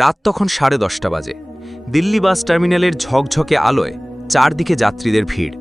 রাত তখন সাড়ে দশটা বাজে। দিল্লি বাস টার্মিনালের ঝকঝকে আলোয় চারদিকে যাত্রীদের ভিড়।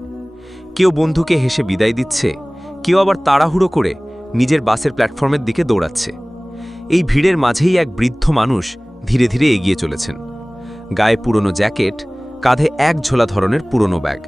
কেউ বন্ধুকে হেসে বিদায় দিচ্ছে, কেউ আবার তাড়াহুড়ো করে নিজের বাসের প্ল্যাটফর্মের দিকে দৌড়াচ্ছে। এই ভিড়ের মাঝেই এক বৃদ্ধ মানুষ ধীরে ধীরে এগিয়ে চলেছেন। গায়ে পুরনো জ্যাকেট, কাঁধে এক ঝোলা ধরনের পুরনো ব্যাগ।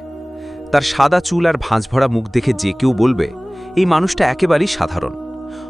তার সাদা চুল আর ভাঁজভরা মুখ দেখে যে কেউ বলবে, এই মানুষটা একেবারেই সাধারণ।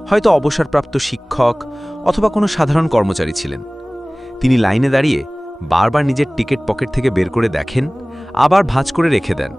হয়তো অবসরপ্রাপ্ত শিক্ষক অথবা কোনো সাধারণ কর্মচারী ছিলেন। তিনি লাইনে দাঁড়িয়ে বারবার নিজের টিকিট পকেট থেকে বের করে দেখেন, আবার ভাঁজ করে রেখে দেন।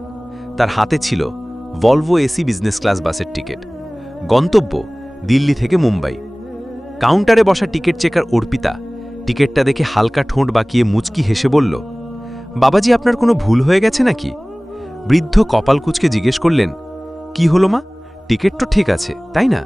তার হাতে ছিল ভলভো এসি বিজনেস ক্লাস বাসের টিকিট। গন্তব্য দিল্লি থেকে মুম্বাই। কাউন্টারে বসা টিকিট চেকার অর্পিতা টিকিটটা দেখে হালকা ঠোঁট বাঁকিয়ে মুচকি হেসে বলল, বাবাজি, আপনার কোনো ভুল হয়ে গেছে নাকি? বৃদ্ধ কপাল কুচকে জিজ্ঞেস করলেন, কি হলো মা? টিকিট তো ঠিক আছে, তাই না?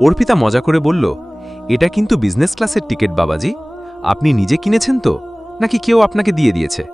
অর্পিতা মজা করে বলল, এটা কিন্তু বিজনেস ক্লাসের টিকিট, বাবাজি। আপনি নিজে কিনেছেন তো? নাকি কেউ আপনাকে দিয়ে দিয়েছে?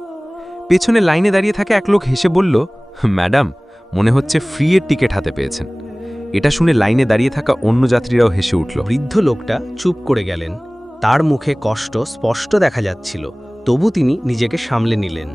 পেছনে লাইনে দাঁড়িয়ে থাকা এক লোক হেসে বলল, ম্যাডাম, মনে হচ্ছে ফ্রি এর টিকিট হাতে পেয়েছেন। এটা শুনে লাইনে দাঁড়িয়ে থাকা অন্য যাত্রীরাও হেসে উঠল। বৃদ্ধ লোকটা চুপ করে গেলেন। তার মুখে কষ্ট স্পষ্ট দেখা যাচ্ছিল। তবু তিনি নিজেকে সামলে নিলেন।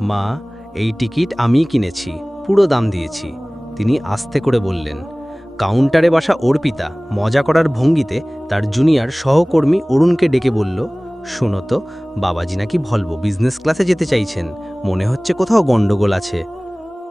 মা, এই টিকিট আমিই কিনেছি, পুরো দাম দিয়েছি। তিনি আস্তে করে বললেন, কাউন্টারে বসা অর্পিতা মজা করার ভঙ্গিতে তার জুনিয়র সহকর্মী অরুণকে ডেকে বলল শোনো তো, বাবাজি নাকি ভলভো বিজনেস ক্লাসে যেতে চাইছেন। মনে হচ্ছে কোথাও গণ্ডগোল আছে।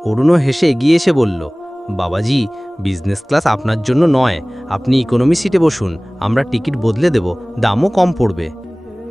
অরুণও হেসে এগিয়ে এসে বলল, বাবাজি বিজনেস ক্লাস আপনার জন্য নয়। আপনি ইকোনমি সিটে বসুন, আমরা টিকিট বদলে দেব, দামও কম পড়বে।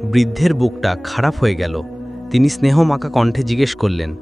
বৃদ্ধের বুকটা খারাপ হয়ে গেল। তিনি স্নেহ মাকা কণ্ঠে জিজ্ঞেস করলেন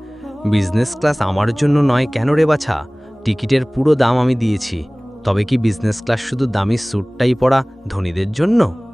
বিজনেস ক্লাস আমার জন্য নয় কেন রে বাছা? টিকিটের পুরো দাম আমি দিয়েছি। তবে কি বিজনেস ক্লাস শুধু দামি স্যুটটাই পরা ধনীদের জন্য?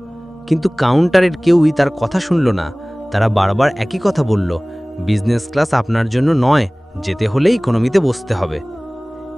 কিন্তু কাউন্টারের কেউই তার কথা শুনল না। তারা বারবার একই কথা বলল, বিজনেস ক্লাস আপনার জন্য নয়, যেতে হলে ইকোনমিতে বসতে হবে।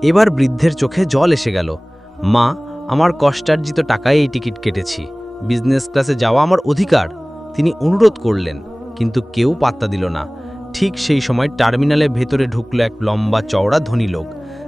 এবার বৃদ্ধের চোখে জল এসে গেল, মা, আমার কষ্টার্জিত টাকায় এই টিকিট কেটেছি, বিজনেস ক্লাসে যাওয়া আমার অধিকার। তিনি অনুরোধ করলেন, কিন্তু কেউ পাত্তা দিল না। ঠিক সেই সময় টার্মিনালে ভেতরে ঢুকলো এক লম্বা চওড়া ধনী লোক।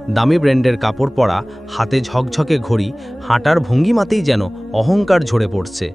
দামি ব্র্যান্ডের কাপড় পরা, হাতে ঝকঝকে ঘড়ি, হাঁটার ভঙ্গিমাতেই যেন অহংকার ঝরে পড়ছে।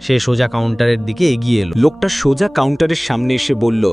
সে সোজা কাউন্টারের দিকে এগিয়ে এলো। লোকটা সোজা কাউন্টারের সামনে এসে বলল,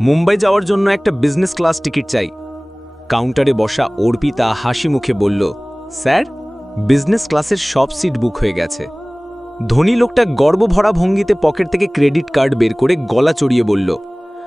মুম্বাই যাওয়ার জন্য একটা বিজনেস ক্লাস টিকিট চাই। কাউন্টারে বসা অর্পিতা হাসি মুখে বলল, স্যার বিজনেস ক্লাসের সব সিট বুক হয়ে গেছে। ধনী লোকটা গর্বভরা ভঙ্গিতে পকেট থেকে ক্রেডিট কার্ড বের করে গলা চড়িয়ে বলল,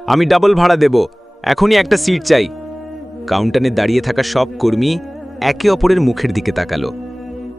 আমি ডাবল ভাড়া দেব, এখনই একটা সিট চাই। কাউন্টারে দাঁড়িয়ে থাকা সব কর্মী একে অপরের মুখের দিকে তাকালো।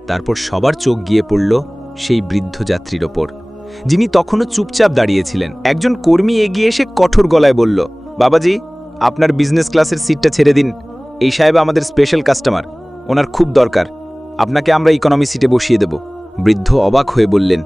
তারপর সবার চোখ গিয়ে পড়ল সেই বৃদ্ধ যাত্রীর ওপর। যিনি তখনও চুপচাপ দাঁড়িয়েছিলেন। একজন কর্মী এগিয়ে এসে কঠোর গলায় বলল, বাবাজি, আপনার বিজনেস ক্লাসের সিটটা ছেড়ে দিন। এই সাহেব আমাদের স্পেশাল কাস্টমার ওনার খুব দরকার। আপনাকে আমরা ইকোনমি সিটে বসিয়ে দেব। বৃদ্ধ অবাক হয়ে বললেন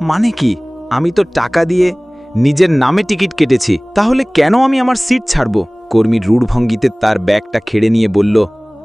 মানে কি? আমি তো টাকা দিয়ে নিজের নামে টিকিট কেটেছি, তাহলে কেন আমি আমার সিট ছাড়ব? কর্মীর রূঢ় ভঙ্গিতে তার ব্যাগটা খেড়ে নিয়ে বলল,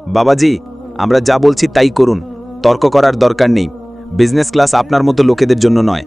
বাবাজি, আমরা যা বলছি তাই করুন। তর্ক করার দরকার নেই। বিজনেস ক্লাস আপনার মতো লোকেদের জন্য নয়।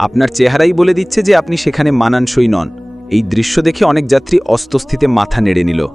আপনার চেহারাই বলে দিচ্ছে যে আপনি সেখানে মানানসই নন। এই দৃশ্য দেখে অনেক যাত্রী অস্তস্থিতে মাথা নেড়ে নিল।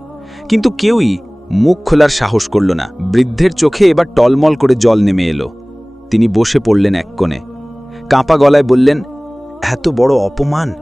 কিন্তু কেউই মুখ খোলার সাহস করল না। বৃদ্ধের চোখে এবার টলমল করে জল নেমে এলো। তিনি বসে পড়লেন এক কোণে। কাঁপা গলায় বললেন, এত বড় অপমান?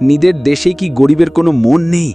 নিদের দেশে কি গরিবের কোনো মন নেই?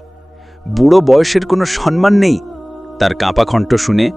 বুড়ো বয়সের কোনো সম্মান নেই? তার কাঁপা কণ্ঠ শুনে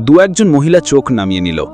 দু একজন মহিলা চোখ নামিয়ে নিল।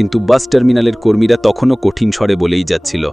কিন্তু বাস টার্মিনালের কর্মীরা তখনও কঠিন স্বরে বলেই যাচ্ছিল।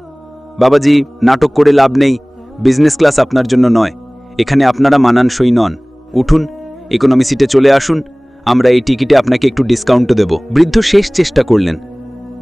বাবাজি, নাটক করে লাভ নেই। বিজনেস ক্লাস আপনার জন্য নয়। এখানে আপনারা মানানসই নন। উঠুন ইকোনমি সিটে চলে আসুন। আমরা এই টিকিটে আপনাকে একটু ডিসকাউন্টও দেব। বৃদ্ধ শেষ চেষ্টা করলেন।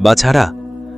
বাছাড়া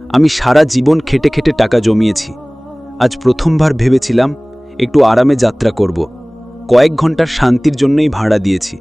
আমি সারা জীবন খেটে খেটে টাকা জমিয়েছি। আজ প্রথমবার ভেবেছিলাম একটু আরামে যাত্রা করব। কয়েক ঘণ্টার শান্তির জন্যই ভাড়া দিয়েছি।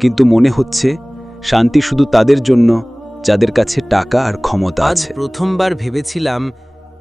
কিন্তু মনে হচ্ছে, শান্তি শুধু তাদের জন্য যাদের কাছে টাকা আর ক্ষমতা আছে। প্রথমবার ভেবেছিলাম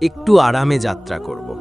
একটু আরামে যাত্রা করব।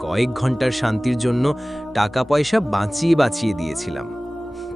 কয়েক ঘণ্টার শান্তির জন্য টাকা পয়সা বাঁচিয়ে বাঁচিয়ে দিয়েছিলাম।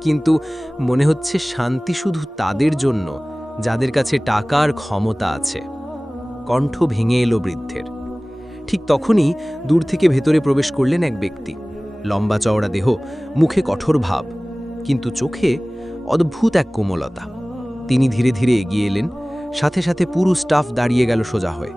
কিন্তু মনে হচ্ছে শান্তি শুধু তাদের জন্য যাদের কাছে টাকা আর ক্ষমতা আছে। কণ্ঠ ভেঙে এলো বৃদ্ধের। ঠিক তখনই দূর থেকে ভেতরে প্রবেশ করলেন এক ব্যক্তি। লম্বা চওড়া দেহ মুখে কঠোর ভাব কিন্তু চোখে অদ্ভুত এক কোমলতা। তিনি ধীরে ধীরে এগিয়ে এলেন সাথে সাথে পুরো স্টাফ দাঁড়িয়ে গেল সোজা হয়ে,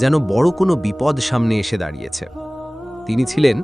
যেন বড় কোনো বিপদ সামনে এসে দাঁড়িয়েছে। তিনি ছিলেন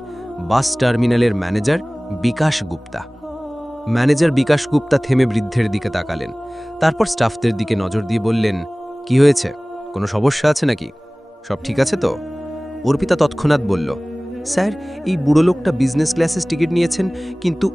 বাস টার্মিনালের ম্যানেজার বিকাশ গুপ্তা। ম্যানেজার বিকাশ গুপ্তা থেমে বৃদ্ধের দিকে তাকালেন। তারপর স্টাফদের দিকে নজর দিয়ে বললেন, কি হয়েছে? কোনো সমস্যা আছে নাকি? সব ঠিক আছে তো? অর্পিতা তৎক্ষণাৎ বলল, স্যার, এই বুড়ো লোকটা বিজনেস ক্লাসের টিকিট নিয়েছেন, কিন্তু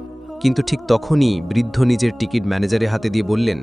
কিন্তু ঠিক তখনই বৃদ্ধ নিজের টিকিট ম্যানেজারের হাতে দিয়ে বললেন,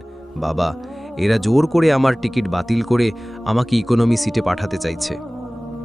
বাবা এরা জোর করে আমার টিকিট বাতিল করে আমাকে ইকোনমি সিটে পাঠাতে চাইছে।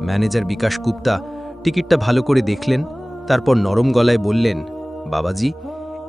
ম্যানেজার বিকাশ গুপ্তা টিকিটটা ভালো করে দেখলেন, তারপর নরম গলায় বললেন, বাবাজি,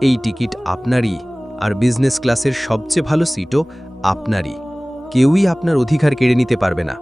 এই টিকিট আপনারই, আর বিজনেস ক্লাসের সবচেয়ে ভালো সিটও আপনারই। কেউই আপনার অধিকার কেড়ে নিতে পারবে না।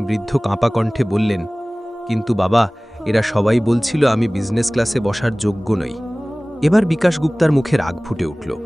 বৃদ্ধ কাঁপা কণ্ঠে বললেন, কিন্তু বাবা, এরা সবাই বলছিল আমি বিজনেস ক্লাসে বসার যোগ্য নই। এবার বিকাশ গুপ্তার মুখে রাগ ফুটে উঠল।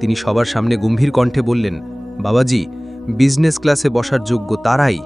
তিনি সবার সামনে গম্ভীর কণ্ঠে বললেন বাবাজি বিজনেস ক্লাসে বসার যোগ্য তারাই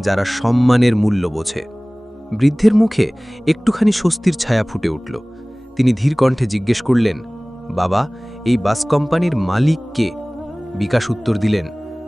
যারা সম্মানের মূল্য বোঝে। বৃদ্ধের মুখে একটুখানি স্বস্তির ছায়া ফুটে উঠল। তিনি ধীর কণ্ঠে জিজ্ঞেস করলেন, বাবা, এই বাস কোম্পানির মালিক কে? বিকাশ উত্তর দিলেন,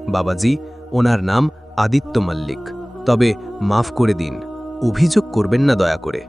বাবাজি, ওনার নাম আদিত্য মাল্লিক। তবে মাফ করে দিন, অভিযোগ করবেন না দয়া করে।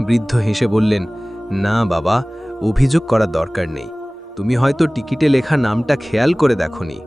বৃদ্ধ হেসে বললেন, না বাবা, অভিযোগ করার দরকার নেই। তুমি হয়তো টিকিটে লেখা নামটা খেয়াল করে দেখনি।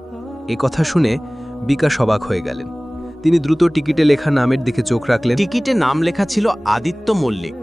এ কথা শুনে বিকাশ অবাক হয়ে গেলেন। তিনি দ্রুত টিকিটে লেখা নামের দিকে চোখ রাখলেন। টিকিটে নাম লেখা ছিল আদিত্য মল্লিক।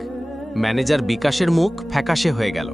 ম্যানেজার বিকাশের মুখ ফ্যাকাশে হয়ে গেল।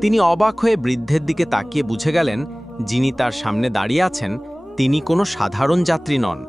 তিনি অবাক হয়ে বৃদ্ধের দিকে তাকিয়ে বুঝে গেলেন, যিনি তার সামনে দাঁড়িয়ে আছেন, তিনি কোনো সাধারণ যাত্রী নন।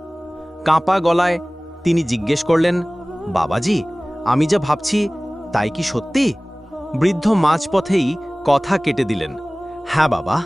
কাঁপা গলায় তিনি জিজ্ঞেস করলেন, বাবাজি, আমি যা ভাবছি, তাই কি সত্যি? বৃদ্ধ মাঝপথেই কথা কেটে দিলেন হ্যাঁ বাবা,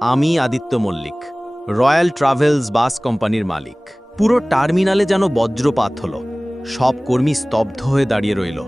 আমি Aditya Mallick. Royal travels bus কোম্পানির মালিক। পুরো টার্মিনালে যেন বজ্রপাত হলো। সব কর্মী স্তব্ধ হয়ে দাঁড়িয়ে রইল।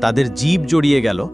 তাদের জীব জড়িয়ে গেল।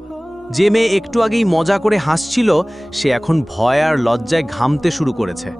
যে মেয়ে একটু আগেই মজা করে হাসছিল, সে এখন ভয় আর লজ্জায় ঘামতে শুরু করেছে।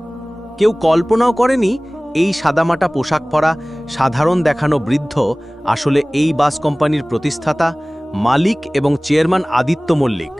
কেউ কল্পনাও করেনি, এই সাদামাটা পোশাক পরা, সাধারণ দেখানো বৃদ্ধ, আসলে এই বাস কোম্পানির প্রতিষ্ঠাতা, মালিক এবং চেয়ারম্যান আদিত্য মল্লিক।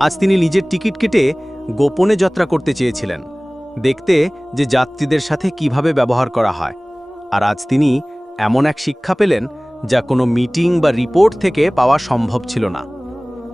আজ তিনি নিজের টিকিট কেটে গোপনে যাত্রা করতে চেয়েছিলেন। দেখতে যে যাত্রীদের সাথে কীভাবে ব্যবহার করা হয়। আর আজ তিনি এমন এক শিক্ষা পেলেন যা কোনো মিটিং বা রিপোর্ট থেকে পাওয়া সম্ভব ছিল না।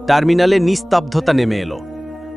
টার্মিনালে নিস্তব্ধতা নেমে এলো।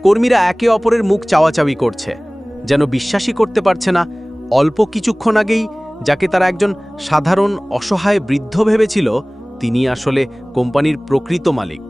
কর্মীরা একে অপরের মুখ চাওয়াচাওয়ি করছে, যেন বিশ্বাসই করতে পারছে না, অল্প কিছুক্ষণ আগেই যাকে তারা একজন সাধারণ অসহায় বৃদ্ধ ভেবেছিল, তিনি আসলে কোম্পানির প্রকৃত মালিক।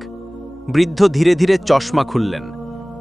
বৃদ্ধ ধীরে ধীরে চশমা খুললেন,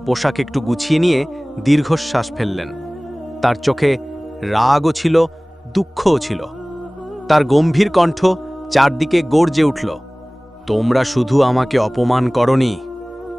পোশাক একটু গুছিয়ে নিয়ে দীর্ঘশ্বাস ফেললেন। তার চোখে রাগও ছিল, দুঃখও ছিল। তার গম্ভীর কণ্ঠ চারদিকে গর্জে উঠল, তোমরা শুধু আমাকে অপমান করনি,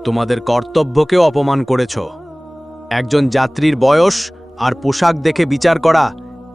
তোমাদের কর্তব্যকেও অপমান করেছ। একজন যাত্রীর বয়স আর পোশাক দেখে বিচার করা,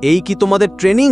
এই কি তোমাদের ট্রেনিং?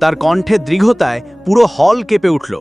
তার কণ্ঠে দৃঢ়তায় পুরো হল কেঁপে উঠল।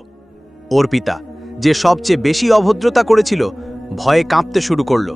অর্পিতা, যে সবচেয়ে বেশি অভদ্রতা করেছিল, ভয়ে কাঁপতে শুরু করল।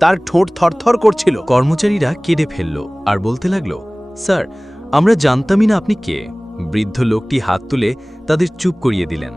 তার ঠোঁট থরথর করছিল। কর্মচারীরা কেঁদে ফেলল আর বলতে লাগল, স্যার, আমরা জানতামই না আপনি কে। বৃদ্ধ লোকটি হাত তুলে তাদের চুপ করিয়ে দিলেন।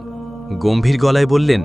গম্ভীর গলায় বললেন,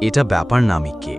এটা ব্যাপার নামই কে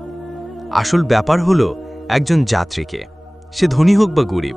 আসল ব্যাপার হলো একজন যাত্রীকে। সে ধনী হোক বা গরিব,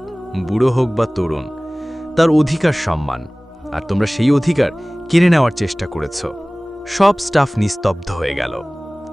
বুড়ো হোক বা তরুণ, তার অধিকার সম্মান। আর তোমরা সেই অধিকার কেড়ে নেওয়ার চেষ্টা করেছ। সব স্টাফ নিস্তব্ধ হয়ে গেল।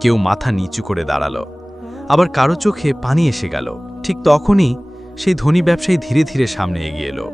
কেউ মাথা নিচু করে দাঁড়াল। আবার কারও চোখে পানি এসে গেল। ঠিক তখনই সেই ধনী ব্যবসায়ী ধীরে ধীরে সামনে এগিয়ে এলো,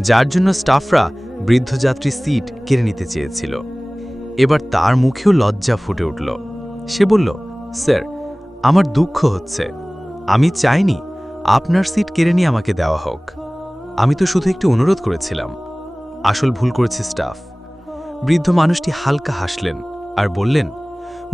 যার জন্য স্টাফরা বৃদ্ধযাত্রী সিট কেড়ে নিতে চেয়েছিল। এবার তার মুখেও লজ্জা ফুটে উঠল। সে বলল, স্যার, আমার দুঃখ হচ্ছে। আমি চাইনি আপনার সিট কেড়ে নিয়ে আমাকে দেওয়া হোক। আমি তো শুধু একটু অনুরোধ করেছিলাম। আসল ভুল করেছে স্টাফ। বৃদ্ধ মানুষটি হালকা হাসলেন আর বললেন,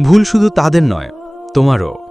ভুল শুধু তাদের নয়, তোমারও।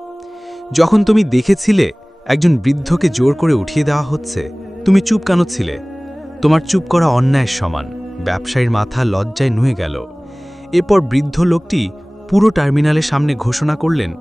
যখন তুমি দেখেছিলে একজন বৃদ্ধকে জোর করে উঠিয়ে দেওয়া হচ্ছে, তুমি চুপ কেন ছিলে? তোমার চুপ করা অন্যায়ের সমান। ব্যবসায়ীর মাথা লজ্জায় নুয়ে গেল। এরপর বৃদ্ধ লোকটি পুরো টার্মিনালের সামনে ঘোষণা করলেন,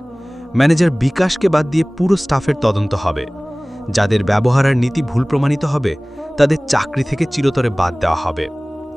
ম্যানেজার বিকাশকে বাদ দিয়ে পুরো স্টাফের তদন্ত হবে। যাদের ব্যবহার আর নীতি ভুল প্রমাণিত হবে, তাদের চাকরি থেকে চিরতরে বাদ দেওয়া হবে।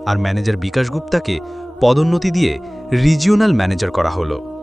আর ম্যানেজার বিকাশ গুপ্তাকে পদোন্নতি দিয়ে রিজিওনাল ম্যানেজার করা হলো।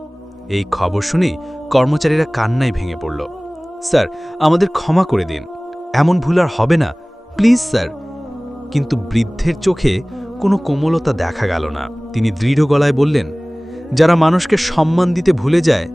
এই খবর শুনেই কর্মচারীরা কান্নায় ভেঙে পড়ল। স্যার, আমাদের ক্ষমা করে দিন। এমন ভুল আর হবে না। Please, sir. কিন্তু বৃদ্ধের চোখে কোনো কোমলতা দেখা গেল না। তিনি দৃঢ় গলায় বললেন, যারা মানুষকে সম্মান দিতে ভুলে যায়,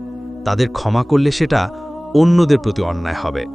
তাদের ক্ষমা করলে সেটা অন্যদের প্রতি অন্যায় হবে।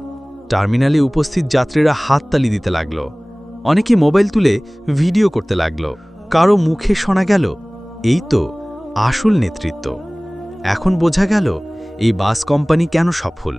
টার্মিনালে উপস্থিত যাত্রীরা হাততালি দিতে লাগল। অনেকে মোবাইল তুলে ভিডিও করতে লাগল। কারও মুখে শোনা গেল, এই তো আসল নেতৃত্ব। এখন বোঝা গেল, এই বাস কোম্পানি কেন সফল?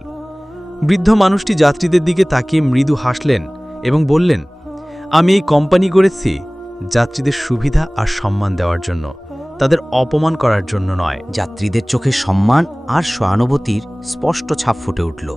বৃদ্ধ মানুষটি যাত্রীদের দিকে তাকিয়ে মৃদু হাসলেন এবং বললেন, আমি এই কোম্পানি গড়েছি যাত্রীদের সুবিধা আর সম্মান দেওয়ার জন্য, তাদের অপমান করার জন্য নয়। যাত্রীদের চোখে সম্মান আর সহানুভূতির স্পষ্ট ছাপ ফুটে উঠল।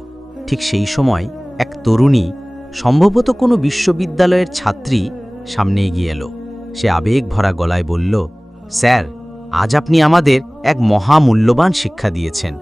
ঠিক সেই সময় এক তরুণী, সম্ভবত কোনো বিশ্ববিদ্যালয়ের ছাত্রী, সামনে এগিয়ে এলো। সে আবেগ ভরা গলায় বলল, স্যার আজ আপনি আমাদের এক মহামূল্যবান শিক্ষা দিয়েছেন।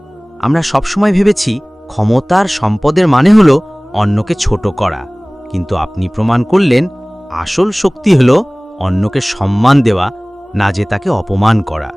আমরা সবসময় ভেবেছি ক্ষমতার সম্পদের মানে হলো অন্যকে ছোট করা। কিন্তু আপনি প্রমাণ করলেন, আসল শক্তি হলো অন্যকে সম্মান দেওয়া, না যে তাকে অপমান করা।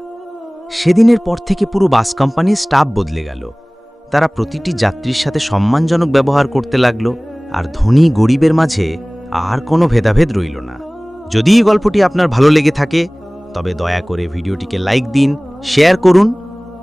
সেদিনের পর থেকে পুরো বাস কোম্পানির স্টাফ বদলে গেল। তারা প্রতিটি যাত্রীর সাথে সম্মানজনক ব্যবহার করতে লাগল, আর ধনী গরিবের মাঝে আর কোনো ভেদাভেদ রইল না। যদি এই গল্পটি আপনার ভালো লেগে থাকে তবে দয়া করে ভিডিওটিকে লাইক দিন, শেয়ার করুন,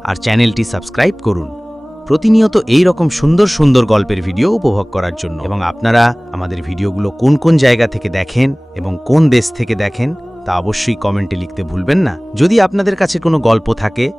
আর চ্যানেলটি সাবস্ক্রাইব করুন। প্রতিনিয়ত এই রকম সুন্দর সুন্দর গল্পের ভিডিও উপভোগ করার জন্য। এবং আপনারা আমাদের ভিডিওগুলো কোন কোন জায়গা থেকে দেখেন এবং কোন দেশ থেকে দেখেন, তা অবশ্যই কমেন্টে লিখতে ভুলবেন না। যদি আপনাদের কাছে কোনো গল্প থাকে,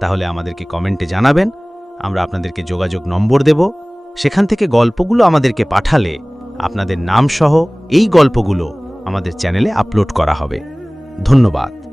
তাহলে আমাদেরকে কমেন্টে জানাবেন। আমরা আপনাদেরকে যোগাযোগ নম্বর দেব। সেখান থেকে গল্পগুলো আমাদেরকে পাঠালে আপনাদের নাম সহ এই গল্পগুলো আমাদের চ্যানেলে আপলোড করা হবে। ধন্যবাদ।